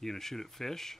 You gonna shoot at fish?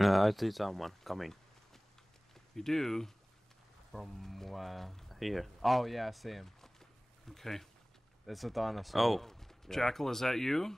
Uh, I see someone coming You do. From where? here. Oh yeah, I see him. Okay. There's a dinosaur. Oh, Yeah. Jackal, is that you?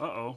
Uh oh.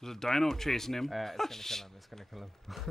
There's a dino chasing him. Uh, it's gonna kill him. It's gonna kill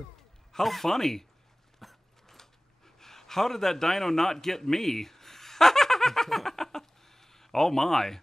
him. How funny. How did that dino not get me? oh my.